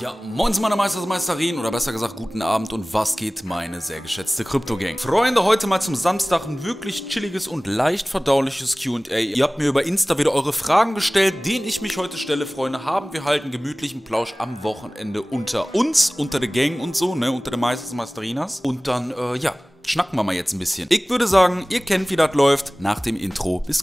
Ja, moin meine Meister, Meisterin oder besser gesagt guten Abend und was geht meine sehr geschätzte Krypto-Gang. Freunde, heute mal zum Samstag ein wirklich chilliges und leicht verdauliches Q&A. Ihr habt mir über Insta wieder eure Fragen gestellt, denen ich mich heute stelle, Freunde. Haben wir halt einen gemütlichen Plausch am Wochenende unter uns, unter der Gang und so, ne, unter den Meisters und Meisterinas. Und dann, äh, ja, schnacken wir mal jetzt ein bisschen. Ich würde sagen, ihr kennt, wie das läuft. Nach dem Intro. Bis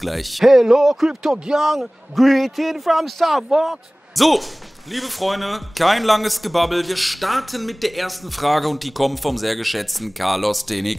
gleich. Hello, Crypto Gang. Greeting from Starbucks. So, liebe Freunde, kein langes Gebabbel. Wir starten mit der ersten Frage und die kommt vom sehr geschätzten Carlos Tenig.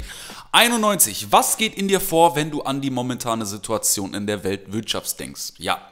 91. Was geht in dir vor, wenn du an die momentane Situation in der Weltwirtschaft denkst? Ja,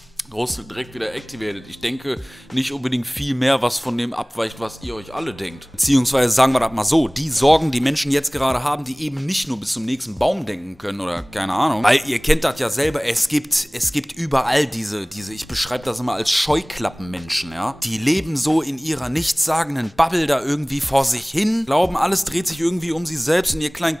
Groß direkt wieder activated. Ich denke nicht unbedingt viel mehr, was von dem abweicht, was ihr euch alle denkt. Beziehungsweise sagen wir das mal so, die Sorgen, die Menschen jetzt gerade haben, die eben nicht nur bis zum nächsten Baum denken können oder keine Ahnung. Weil ihr kennt das ja selber, es gibt, es gibt überall diese, diese, ich beschreibe das immer als Scheuklappenmenschen, ja. Die leben so in ihrer nichtssagenden Bubble da irgendwie vor sich hin, glauben, alles dreht sich irgendwie um sie selbst in ihr kleinen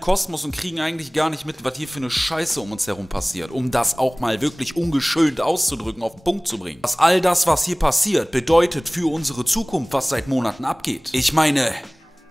Kosmos und kriegen eigentlich gar nicht mit, was hier für eine Scheiße um uns herum passiert. Um das auch mal wirklich ungeschönt auszudrücken auf Punkt zu bringen. Was all das, was hier passiert, bedeutet für unsere Zukunft, was seit Monaten abgeht. Ich meine,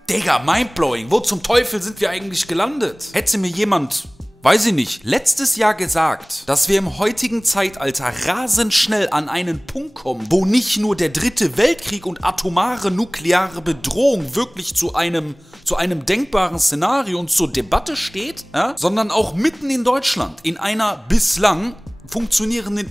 Digga, mindblowing, wo zum Teufel sind wir eigentlich gelandet? Hätte mir jemand weiß ich nicht, letztes Jahr gesagt, dass wir im heutigen Zeitalter rasend schnell an einen Punkt kommen, wo nicht nur der dritte Weltkrieg und atomare nukleare Bedrohung wirklich zu einem, zu einem denkbaren Szenario und zur Debatte steht, ja, sondern auch mitten in Deutschland, in einer bislang funktionierenden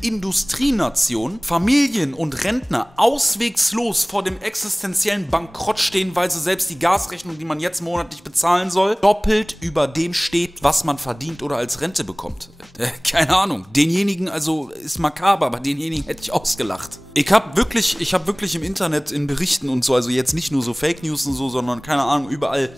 Industrienation Familien und Rentner auswegslos vor dem existenziellen Bankrott stehen, weil sie selbst die Gasrechnung, die man jetzt monatlich bezahlen soll, doppelt über dem steht, was man verdient oder als Rente bekommt. Äh, keine Ahnung. Denjenigen, also ist makaber, aber denjenigen hätte ich ausgelacht. Ich habe wirklich, ich habe wirklich im Internet in Berichten und so, also jetzt nicht nur so Fake News und so, sondern keine Ahnung, überall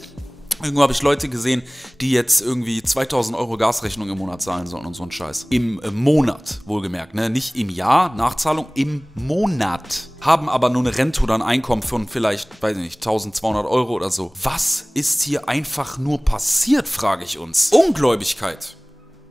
Irgendwo habe ich Leute gesehen, die jetzt irgendwie 2000 Euro Gasrechnung im Monat zahlen sollen und so ein Scheiß. Im äh, Monat, wohlgemerkt, ne? Nicht im Jahr, Nachzahlung, im Monat. Haben aber nur eine Rente oder ein Einkommen von vielleicht, weiß ich nicht, 1200 Euro oder so. Was ist hier einfach nur passiert, frage ich uns. Ungläubigkeit.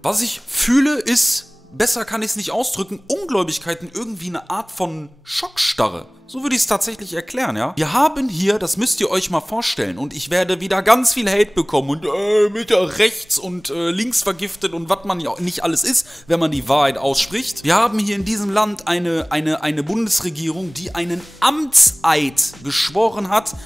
Was ich fühle, ist besser kann ich es nicht ausdrücken, Ungläubigkeiten irgendwie eine Art von Schockstarre. So würde ich es tatsächlich erklären, ja. Wir haben hier, das müsst ihr euch mal vorstellen, und ich werde wieder ganz viel Hate bekommen und äh, mit der rechts und äh, links vergiftet und was man ja nicht alles ist, wenn man die Wahrheit ausspricht. Wir haben hier in diesem Land eine, eine, eine Bundesregierung, die einen Amtseid geschworen hat,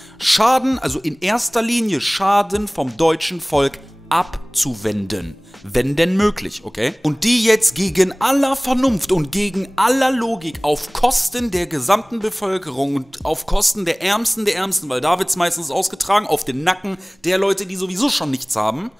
Schaden, also in erster Linie Schaden vom deutschen Volk abzuwenden wenn denn möglich, okay? Und die jetzt gegen aller Vernunft und gegen aller Logik auf Kosten der gesamten Bevölkerung und auf Kosten der Ärmsten der Ärmsten, weil da wird es meistens ausgetragen, auf den Nacken der Leute, die sowieso schon nichts haben,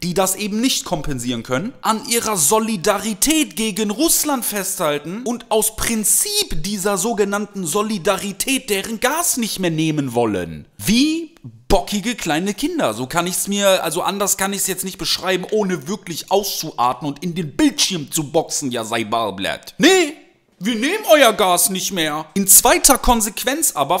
die das eben nicht kompensieren können, an ihrer Solidarität gegen Russland festhalten und aus Prinzip dieser sogenannten Solidarität deren Gas nicht mehr nehmen wollen. Wie bockige kleine Kinder. So kann ich es mir, also anders kann ich es jetzt nicht beschreiben, ohne wirklich auszuatmen und in den Bildschirm zu boxen, ja sei Barblatt. Nee, wir nehmen euer Gas nicht mehr. In zweiter Konsequenz aber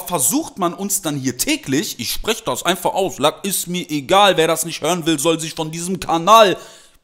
versucht man uns dann hier täglich, ich spreche das einfach aus, Lack ist mir egal, wer das nicht hören will, soll sich von diesem Kanal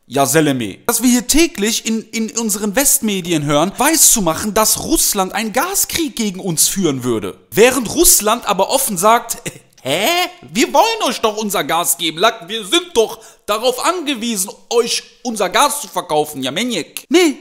ja, Seleme. Dass wir hier täglich in, in unseren Westmedien hören, weiß zu machen, dass Russland einen Gaskrieg gegen uns führen würde. Während Russland aber offen sagt, Hä? Wir wollen euch doch unser Gas geben. Wir sind doch darauf angewiesen, euch unser Gas zu verkaufen, ja Menjek. Nee,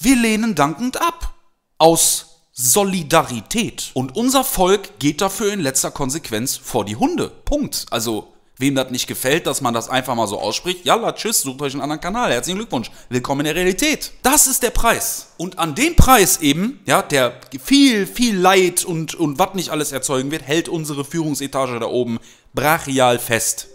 wir lehnen dankend ab. Aus Solidarität. Und unser Volk geht dafür in letzter Konsequenz vor die Hunde. Punkt. Also Wem das nicht gefällt, dass man das einfach mal so ausspricht, jalla, tschüss, sucht euch einen anderen Kanal. Herzlichen Glückwunsch. Willkommen in der Realität. Das ist der Preis. Und an dem Preis eben, ja, der viel, viel Leid und, und was nicht alles erzeugen wird, hält unsere Führungsetage da oben brachial fest.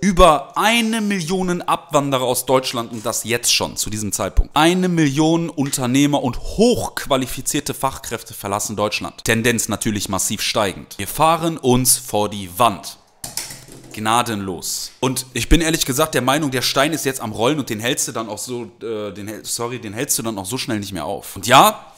Über eine Million Abwanderer aus Deutschland und das jetzt schon zu diesem Zeitpunkt. Eine Million Unternehmer und hochqualifizierte Fachkräfte verlassen Deutschland. Tendenz natürlich massiv steigend. Wir fahren uns vor die Wand gnadenlos. Und ich bin ehrlich gesagt der Meinung, der Stein ist jetzt am Rollen und den hältst du dann auch so, äh, den, sorry, den hältst du dann auch so schnell nicht mehr auf. Und ja,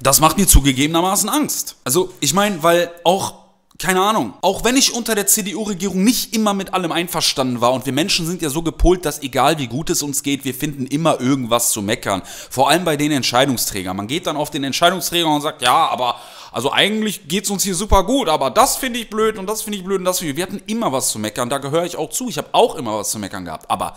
das macht mir zugegebenermaßen Angst. Also ich meine, weil auch keine Ahnung. Auch wenn ich unter der CDU-Regierung nicht immer mit allem einverstanden war und wir Menschen sind ja so gepolt, dass egal wie gut es uns geht, wir finden immer irgendwas zu meckern. Vor allem bei den Entscheidungsträgern. Man geht dann auf den Entscheidungsträger und sagt, ja, aber also eigentlich geht es uns hier super gut, aber das finde ich blöd und das finde ich blöd und das finde ich. Wir hatten immer was zu meckern, da gehöre ich auch zu. Ich habe auch immer was zu meckern gehabt. Aber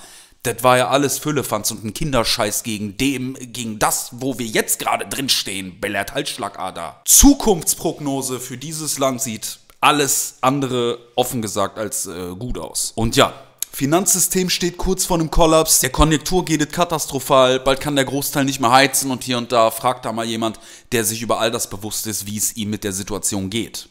das war ja alles Füllefanz und ein Kinderscheiß gegen dem, gegen das, wo wir jetzt gerade drinstehen. Bellert Halsschlagader. Zukunftsprognose für dieses Land sieht alles andere, offen gesagt, als äh, gut aus. Und ja, Finanzsystem steht kurz vor einem Kollaps, der Konjunktur geht katastrophal, bald kann der Großteil nicht mehr heizen und hier und da fragt da mal jemand, der sich über all das bewusst ist, wie es ihm mit der Situation geht.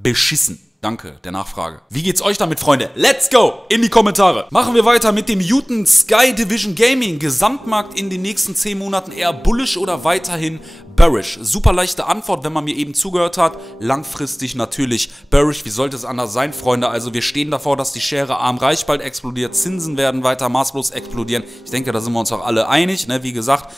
Beschissen. Danke der Nachfrage. Wie geht's euch damit, Freunde? Let's go in die Kommentare. Machen wir weiter mit dem Mutant Sky Division Gaming. Gesamtmarkt in den nächsten 10 Monaten eher bullish oder weiterhin bearish? Super leichte Antwort, wenn man mir eben zugehört hat. Langfristig natürlich bearish. Wie sollte es anders sein, Freunde? Also wir stehen davor, dass die Schere arm-reich bald explodiert. Zinsen werden weiter maßlos explodieren. Ich denke, da sind wir uns auch alle einig. Ne? Wie gesagt,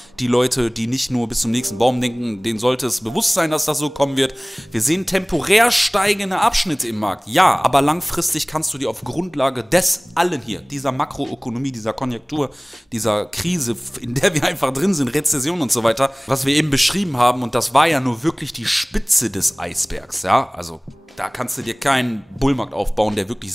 die Leute, die nicht nur bis zum nächsten Baum denken, denen sollte es bewusst sein, dass das so kommen wird. Wir sehen temporär steigende Abschnitte im Markt. Ja, aber langfristig kannst du dir auf Grundlage des allen hier, dieser Makroökonomie, dieser Konjunktur, dieser Krise, in der wir einfach drin sind, Rezession und so weiter, was wir eben beschrieben haben, und das war ja nur wirklich die Spitze des Eisbergs, ja, also da kannst du dir keinen Bullmarkt aufbauen, der wirklich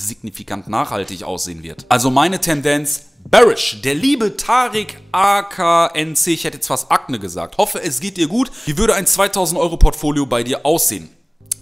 signifikant nachhaltig aussehen wird. Also meine Tendenz, bearish. Der liebe Tarik AKNC, ich hätte jetzt fast Akne gesagt. Hoffe, es geht dir gut. Wie würde ein 2000 Euro Portfolio bei dir aussehen?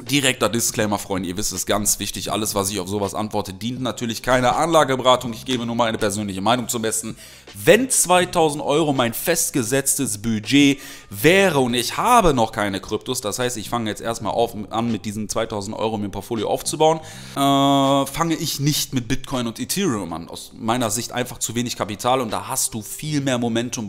Direkter Disclaimer, Freunde, ihr wisst es ganz wichtig, alles, was ich auf sowas antworte, dient natürlich keiner Anlageberatung. Ich gebe nur mal eine persönliche Meinung zum Besten. Wenn 2000 Euro mein festgesetztes Budget wäre und ich habe noch keine Kryptos, das heißt, ich fange jetzt erstmal auf, an, mit diesen 2000 Euro mir ein Portfolio aufzubauen, äh, fange ich nicht mit Bitcoin und Ethereum an. Aus meiner Sicht einfach zu wenig Kapital und da hast du viel mehr Momentum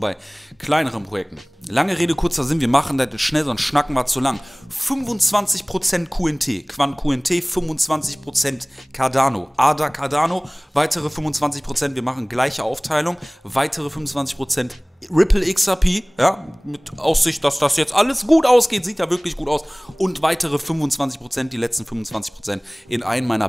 bei kleineren Projekten. Lange Rede, kurzer Sinn, wir machen das schnell, sonst schnacken wir zu lang. 25% QNT, Quant QNT, 25% Cardano, ADA Cardano, weitere 25%, wir machen gleiche Aufteilung, weitere 25% Ripple XRP, ja, mit Aussicht, dass das jetzt alles gut ausgeht, sieht ja wirklich gut aus. Und weitere 25%, die letzten 25% in einen meiner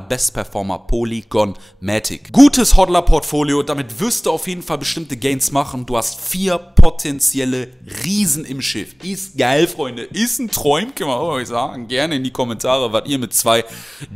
Best-Performer, Polygon Matic. Gutes Hodler-Portfolio, damit wirst du auf jeden Fall bestimmte Gains machen. Du hast vier potenzielle Riesen im Schiff. Ist geil, Freunde. Ist ein Träumchen, mal euch sagen. Gerne in die Kommentare, was ihr mit zwei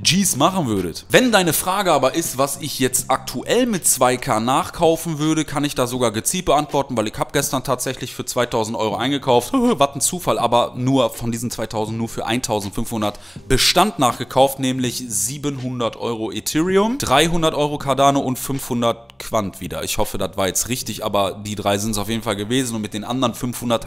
Gs machen würdet. Wenn deine Frage aber ist, was ich jetzt aktuell mit 2K nachkaufen würde, kann ich da sogar gezielt beantworten, weil ich habe habe gestern tatsächlich für 2000 Euro eingekauft. Was ein Zufall, aber nur von diesen 2000 nur für 1500 Bestand nachgekauft, nämlich 700 Euro Ethereum, 300 Euro Cardano und 500 Quant wieder. Ich hoffe, das war jetzt richtig, aber die drei sind es auf jeden Fall gewesen und mit den anderen 500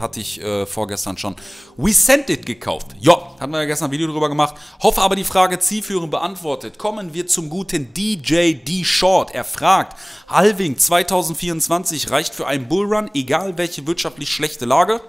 hatte ich äh, vorgestern schon We Sent It gekauft. Ja, hatten wir ja gestern ein Video drüber gemacht. Hoffe aber die Frage zielführend beantwortet. Kommen wir zum guten DJ D Short. Er fragt, Halving 2024 reicht für einen Bullrun, egal egal welche wirtschaftlich schlechte Lage?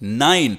Nein.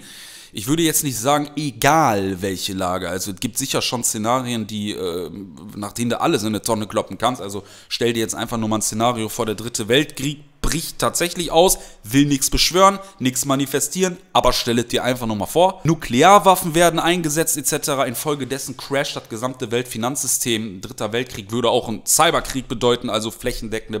Ich würde jetzt nicht sagen, egal welche Lage. Also es gibt sicher schon Szenarien, die, äh, nach denen du alles in eine Tonne kloppen kannst. Also stell dir jetzt einfach nur mal ein Szenario vor, der dritte Weltkrieg bricht tatsächlich aus, will nichts beschwören, nichts manifestieren, aber stell es dir einfach nur mal vor. Nuklearwaffen werden eingesetzt etc. Infolgedessen crasht das gesamte Weltfinanzsystem. Dritter Weltkrieg würde auch einen Cyberkrieg bedeuten, also flächendeckende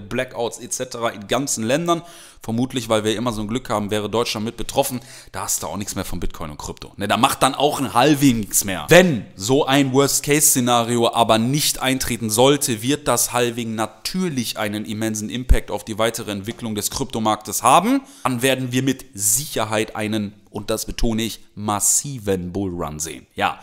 Blackouts etc. in ganzen Ländern. Vermutlich, weil wir immer so ein Glück haben, wäre Deutschland mit betroffen. Da hast du auch nichts mehr von Bitcoin und Krypto. Ne, da macht dann auch ein Halving nichts mehr. Wenn so ein Worst-Case-Szenario aber nicht eintreten sollte, wird das Halving natürlich einen immensen Impact auf die weitere Entwicklung des Kryptomarktes haben. Dann werden wir mit Sicherheit einen und das betone ich, massiven Bullrun sehen. Ja,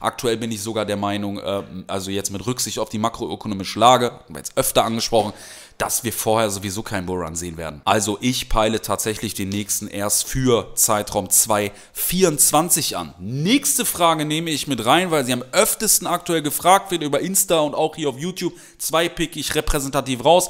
aktuell bin ich sogar der Meinung, äh, also jetzt mit Rücksicht auf die makroökonomische Lage, haben wir jetzt öfter angesprochen, dass wir vorher sowieso keinen Bullrun sehen werden. Also ich peile tatsächlich den nächsten erst für Zeitraum 2024 an. Nächste Frage nehme ich mit rein, weil sie am öftesten aktuell gefragt wird über Insta und auch hier auf YouTube. Zwei pick ich repräsentativ raus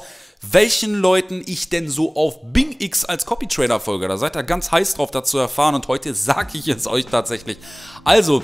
welchen Leuten ich denn so auf Bing X als Copy Trader folge. Da seid ihr ganz heiß drauf, dazu erfahren und heute sage ich es euch tatsächlich. Also,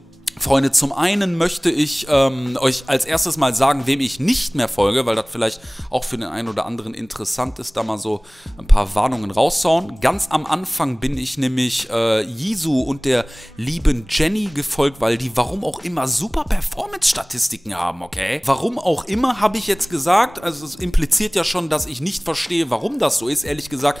Freunde, zum einen möchte ich ähm, euch als erstes mal sagen, wem ich nicht mehr folge, weil das vielleicht auch für den einen oder anderen interessant ist, da mal so ein paar Warnungen rauszuhauen. Ganz am Anfang bin ich nämlich äh, Yisu und der lieben Jenny gefolgt, weil die warum auch immer super Performance-Statistiken haben, okay? Warum auch immer, habe ich jetzt gesagt. Also es impliziert ja schon, dass ich nicht verstehe, warum das so ist. Ehrlich gesagt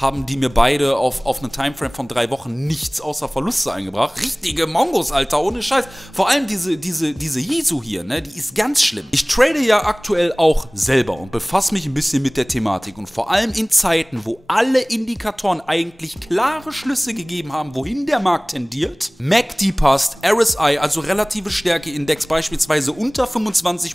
haben die mir beide auf, auf einen Timeframe von drei Wochen nichts außer Verluste eingebracht. Richtige Mongos, Alter, ohne Scheiß. Vor allem diese, diese, diese Yisu hier, ne, die ist ganz schlimm. Ich trade ja aktuell auch selber und befasse mich ein bisschen mit der Thematik. Und vor allem in Zeiten, wo alle Indikatoren eigentlich klare Schlüsse gegeben haben, wohin der Markt tendiert. MACD passt, RSI, also relative Stärkeindex beispielsweise unter 25,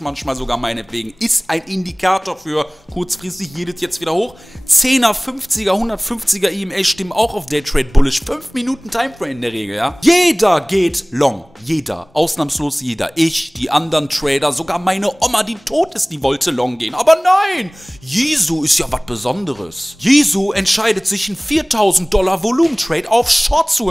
manchmal sogar meinetwegen, ist ein Indikator für kurzfristig jedes jetzt wieder hoch. 10er, 50er, 150er EMA stimmen auch auf Daytrade Bullish. 5 Minuten Timeframe in der Regel, ja. Jeder geht long. Jeder. Ausnahmslos jeder. Ich, die anderen Trader, sogar meine Oma, die tot ist, die wollte long gehen. Aber nein! Jesu ist ja was Besonderes. Jesu entscheidet sich, einen 4000 Dollar Volumentrade auf Short zu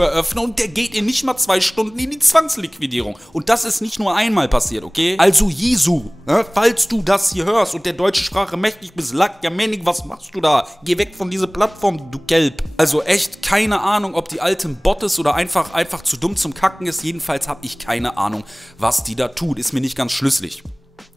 eröffnen und der geht in nicht mal zwei Stunden in die Zwangsliquidierung. Und das ist nicht nur einmal passiert, okay? Also Jesu, ne? falls du das hier hörst und der deutschen Sprache mächtig bist, Lack, ja Menig, was machst du da? Geh weg von dieser Plattform, du Gelb. Also echt keine Ahnung, ob die alten Bot ist oder einfach, einfach zu dumm zum Kacken ist. Jedenfalls habe ich keine Ahnung, was die da tut. Ist mir nicht ganz schlüssig.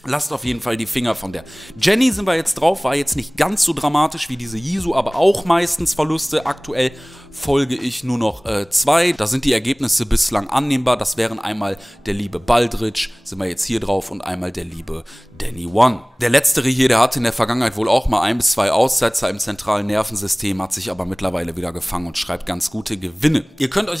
Lasst auf jeden Fall die Finger von der. Jenny sind wir jetzt drauf, war jetzt nicht ganz so dramatisch wie diese Yisu, aber auch meistens Verluste. Aktuell folge ich nur noch äh, zwei. Da sind die Ergebnisse bislang annehmbar. Das wären einmal der liebe Baldrich, sind wir jetzt hier drauf, und einmal der liebe Danny One. Der letztere hier, der hatte in der Vergangenheit wohl auch mal ein bis zwei Aussetzer im zentralen Nervensystem, hat sich aber mittlerweile wieder gefangen und schreibt ganz gute Gewinne. Ihr könnt euch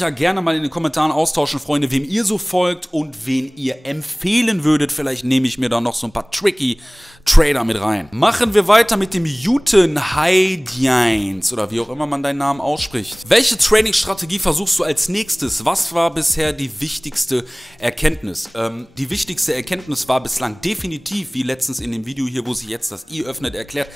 ja gerne mal in den Kommentaren austauschen, Freunde, wem ihr so folgt und wen ihr empfehlen würdet. Vielleicht nehme ich mir da noch so ein paar tricky Trader mit rein. Machen wir weiter mit dem Juten Haidians oder wie auch immer man deinen Namen ausspricht. Welche Trading-Strategie versuchst du als nächstes? Was war bisher die wichtigste Erkenntnis? Ähm, die wichtigste Erkenntnis war bislang definitiv, wie letztens in dem Video hier, wo sich jetzt das i öffnet, erklärt,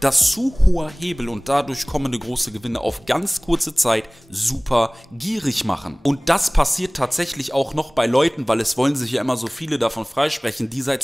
dass zu hoher Hebel und dadurch kommende große Gewinne auf ganz kurze Zeit super gierig machen. Und das passiert tatsächlich auch noch bei Leuten, weil es wollen sich ja immer so viele davon freisprechen, die seit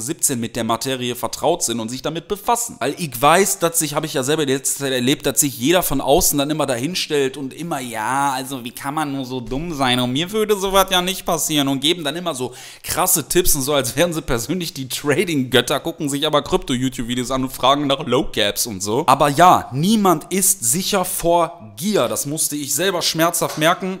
2017 mit der Materie vertraut sind und sich damit befassen. Weil ich weiß, dass sich, habe ich ja selber in der letzten Zeit erlebt, dass sich jeder von außen dann immer dahinstellt und immer, ja, also wie kann man nur so dumm sein und mir würde sowas ja nicht passieren und geben dann immer so krasse Tipps und so, als wären sie persönlich die Trading-Götter, gucken sich aber Krypto-YouTube-Videos an und fragen nach Low-Caps und so. Aber ja, niemand ist sicher vor Gier. Das musste ich selber schmerzhaft merken.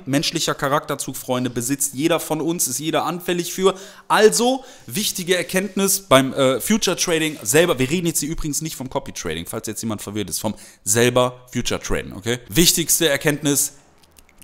Menschlicher Charakterzug, Freunde, besitzt jeder von uns, ist jeder anfällig für. Also, wichtige Erkenntnis beim äh, Future Trading selber, wir reden jetzt hier übrigens nicht vom Copy Trading, falls jetzt jemand verwirrt ist, vom selber Future Trading, okay? Wichtigste Erkenntnis,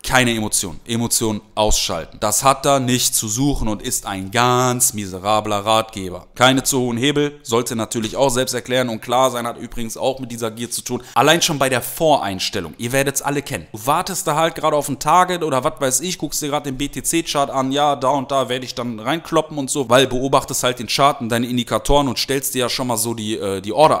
keine Emotion. Emotion ausschalten. Das hat da nicht zu suchen und ist ein ganz miserabler Ratgeber. Keine zu hohen Hebel, sollte natürlich auch selbst erklären und klar sein, hat übrigens auch mit dieser Gier zu tun. Allein schon bei der Voreinstellung. Ihr werdet es alle kennen. Du wartest da halt gerade auf ein Target oder was weiß ich, guckst dir gerade den BTC-Chart an, ja, da und da werde ich dann reinkloppen und so, weil beobachtest halt den Chart und deine Indikatoren und stellst dir ja schon mal so die, äh, die Order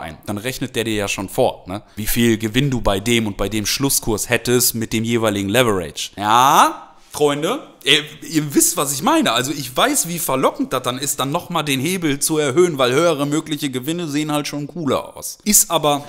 ein. Dann rechnet der dir ja schon vor, ne? wie viel Gewinn du bei dem und bei dem Schlusskurs hättest mit dem jeweiligen Leverage. Leverage. Ja, Freunde, ihr, ihr, wisst, was ich meine. Also ich weiß, wie verlockend das dann ist, dann nochmal den Hebel zu erhöhen, weil höhere mögliche Gewinne sehen halt schon cooler aus. Ist aber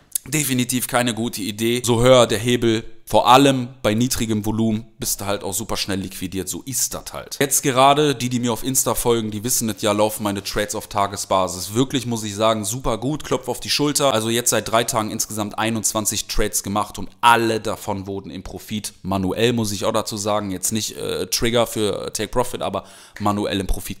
definitiv keine gute Idee. So höher der Hebel, vor allem bei niedrigem Volumen bist du halt auch super schnell liquidiert. So ist das halt. Jetzt gerade, die, die mir auf Insta folgen, die wissen es ja, laufen meine Trades auf Tagesbasis. Wirklich, muss ich sagen, super gut. Klopf auf die Schulter. Also jetzt seit drei Tagen insgesamt 21 Trades gemacht und alle davon wurden im Profit. Manuell, muss ich auch dazu sagen. Jetzt nicht äh, Trigger für Take Profit, aber manuell im Profit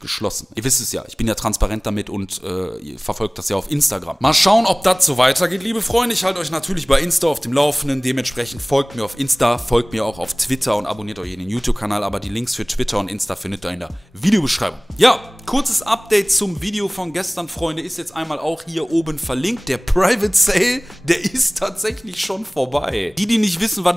geschlossen. Ihr wisst es ja, ich bin ja transparent damit und äh, verfolgt das ja auf Instagram. Mal schauen, ob das so weitergeht, liebe Freunde. Ich halte euch natürlich bei Insta auf dem Laufenden. Dementsprechend folgt mir auf Insta, folgt mir auch auf Twitter und abonniert euch in den YouTube-Kanal. Aber die Links für Twitter und Insta findet ihr in der Videobeschreibung. Ja, kurzes Update zum Video von gestern, Freunde, ist jetzt einmal auch hier oben verlinkt. Der Private Sale, der ist tatsächlich schon vorbei. Die, die nicht wissen, was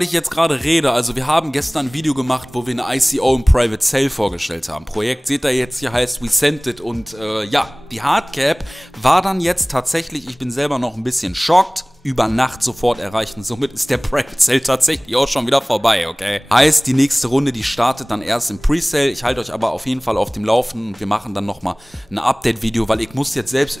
ich jetzt gerade rede, also wir haben gestern ein Video gemacht, wo wir eine ICO im Private Sale vorgestellt haben. Projekt seht ihr jetzt hier heißt We Sent It und äh, ja, die Hardcap war dann jetzt tatsächlich, ich bin selber noch ein bisschen schockt, über Nacht sofort erreichen. Somit ist der Private Sale tatsächlich auch schon wieder vorbei, okay? Heißt, die nächste Runde, die startet dann erst im Presale. Ich halte euch aber auf jeden Fall auf dem Laufen und wir machen dann nochmal ein Update-Video, weil ich muss jetzt selbst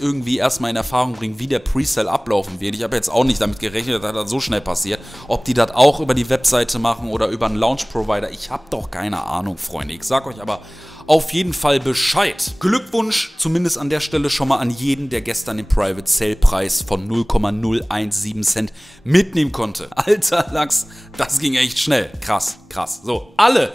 irgendwie erstmal in Erfahrung bringen, wie der Presale ablaufen wird. Ich habe jetzt auch nicht damit gerechnet, dass das so schnell passiert. Ob die das auch über die Webseite machen oder über einen Launch-Provider, ich habe doch keine Ahnung, Freunde. Ich sag euch aber auf jeden Fall Bescheid. Glückwunsch zumindest an der Stelle schon mal an jeden, der gestern den Private Sale Preis von 0,017 Cent mitnehmen konnte. Alter Lachs, das ging echt schnell. Krass, krass. So, alle,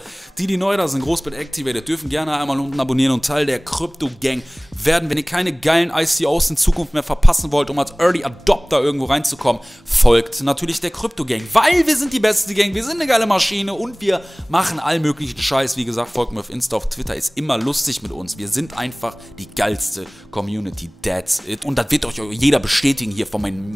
die, die neu da sind, Großbit Activated, dürfen gerne einmal unten abonnieren und Teil der Krypto Gang werden. Wenn ihr keine geilen ICOs in Zukunft mehr verpassen wollt, um als Early Adopter irgendwo reinzukommen, folgt natürlich der Krypto Gang, weil wir sind die beste Gang, wir sind eine geile Maschine und wir machen all möglichen Scheiß. Wie gesagt, folgt mir auf Insta, auf Twitter, ist immer lustig mit uns. Wir sind einfach die geilste Community, that's it. Und das wird euch jeder bestätigen hier von meinen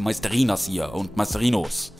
Meisterinas hier und Meisterinos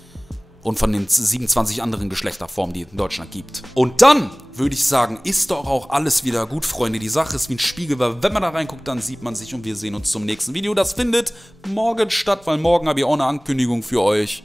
und von den 27 anderen Geschlechterformen, die es in Deutschland gibt. Und dann würde ich sagen, ist doch auch alles wieder gut, Freunde. Die Sache ist wie ein Spiegel, weil wenn man da reinguckt, dann sieht man sich und wir sehen uns zum nächsten Video. Das findet morgen statt, weil morgen habe ich auch eine Ankündigung für euch.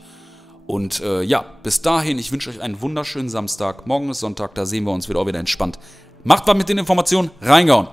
Und äh, ja, bis dahin, ich wünsche euch einen wunderschönen Samstag. Morgen ist Sonntag, da sehen wir uns, wird auch wieder entspannt. Macht was mit den Informationen, reingehauen.